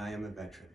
I am a veteran.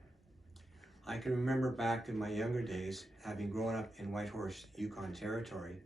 I can remember back in my younger days, having grown up in Whitehorse, Yukon Territory,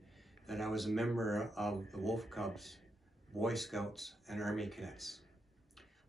that I was a member of the Wolf Cubs, Boy Scouts, and Army Cadets.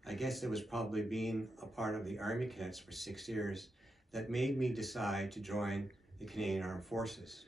I guess it was probably being a part of the Army Cadets for six years that made me decide to join the Canadian Armed Forces.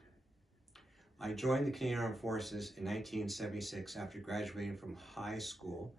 I joined the Canadian Armed Forces in 1976 after graduating from high school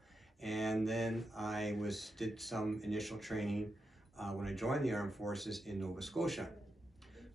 and then I was did some initial training uh, when I joined the Armed Forces in Nova Scotia.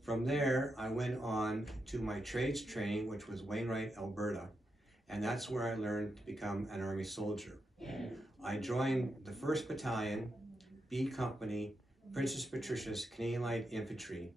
From there, I went on to my trades training, which was Wainwright, Alberta, and that's where I learned to become an Army soldier. I joined the 1st Battalion, B Company, Princess Patricia's Canadian Light Infantry,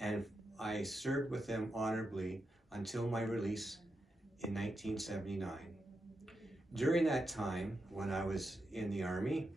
and I served with them honorably until my release in 1979. During that time, when I was in the Army,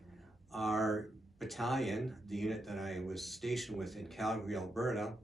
our battalion, the unit that I was stationed with in Calgary, Alberta,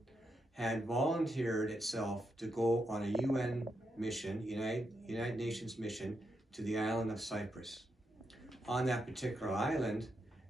had volunteered itself to go on a UN mission, United, United Nations mission, to the island of Cyprus. On that particular island,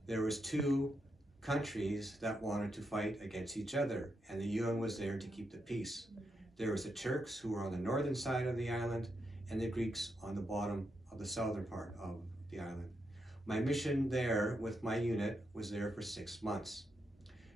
there was two countries that wanted to fight against each other, and the UN was there to keep the peace. There was the Turks, who were on the northern side of the island, and the Greeks on the bottom of the southern part of the island. My mission there with my unit was there for six months.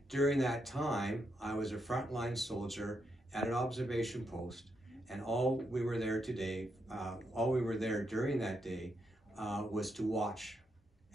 During that time, I was a frontline soldier at an observation post, and all we were there today, uh, all we were there during that day uh, was to watch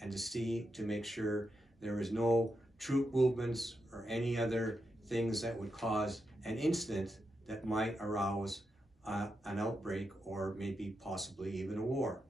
and to see, to make sure there was no troop movements or any other things that would cause an incident that might arouse uh, an outbreak or maybe possibly even a war.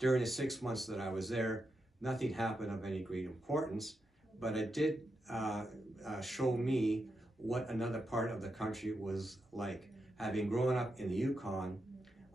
During the six months that I was there, nothing happened of any great importance, but it did uh, uh, show me what another part of the country was like. Having grown up in the Yukon,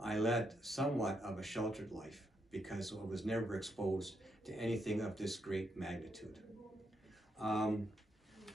I led somewhat of a sheltered life because I was never exposed to anything of this great magnitude. Um,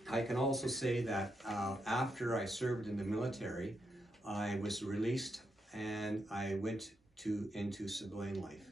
I can also say that uh, after I served in the military, I was released and I went to into civilian life.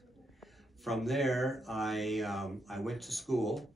From there, I, um, I went to school,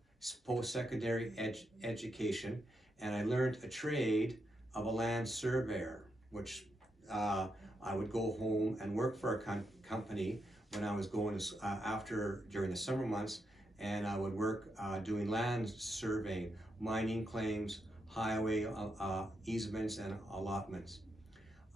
post-secondary ed education, and I learned a trade of a land surveyor, which uh, I would go home and work for a company when I was going to, uh, after, during the summer months, and I would work uh, doing land surveying, mining claims, highway uh, uh, easements and allotments.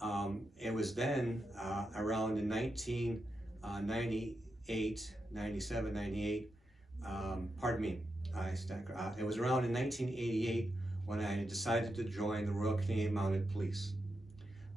Um, it was then uh, around in 1998 97, 98, um, pardon me, I, uh, it was around in 1988 when I decided to join the Royal Canadian Mounted Police.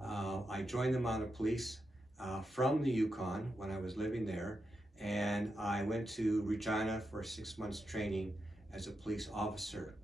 Uh, I joined the Mounted Police uh, from the Yukon when I was living there, and I went to Regina for six months training as a police officer.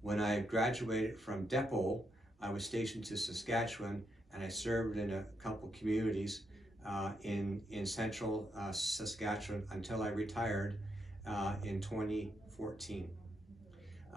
When I graduated from Depot, I was stationed to Saskatchewan and I served in a couple communities uh, in, in central uh, Saskatchewan until I retired uh, in 2014.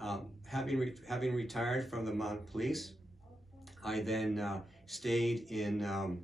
Um, having, re having retired from the Mounted Police, I then uh, stayed in, um,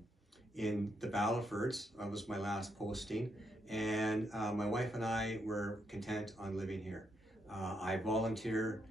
in the Battlefords. That was my last posting. And uh, my wife and I were content on living here. Uh, I volunteer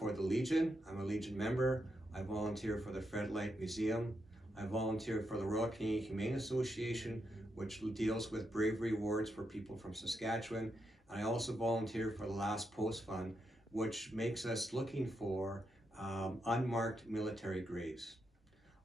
for the Legion. I'm a Legion member. I volunteer for the Fred Light Museum. I volunteer for the Royal Canadian Humane Association, which deals with bravery awards for people from Saskatchewan. And I also volunteer for the Last Post Fund, which makes us looking for um, unmarked military graves.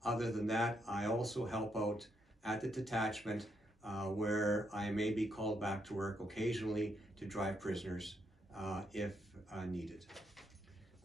Other than that, I also help out at the detachment uh, where I may be called back to work occasionally to drive prisoners uh, if uh, needed.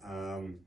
Um,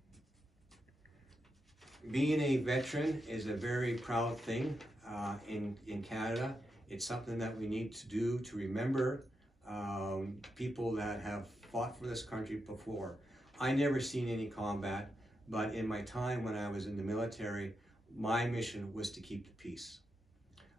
being a veteran is a very proud thing uh, in, in Canada. It's something that we need to do to remember um, people that have fought for this country before. I never seen any combat, but in my time when I was in the military, my mission was to keep the peace.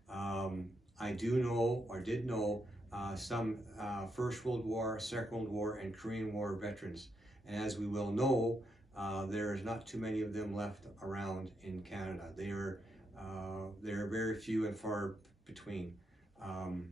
Um, I do know, or did know, uh, some uh, First World War, Second World War, and Korean War veterans. And as we well know, uh, there's not too many of them left around in Canada. They are, uh, they're very few and far between. Um,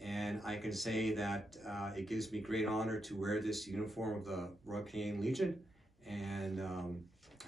and I can say that uh, it gives me great honor to wear this uniform of the Royal Canadian Legion, and um,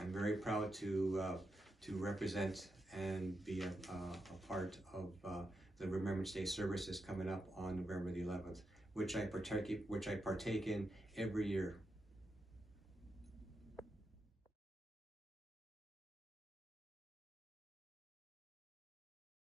I'm very proud to uh, to represent and be a, a, a part of uh, the Remembrance Day services coming up on November the 11th, which I partake which I partake in every year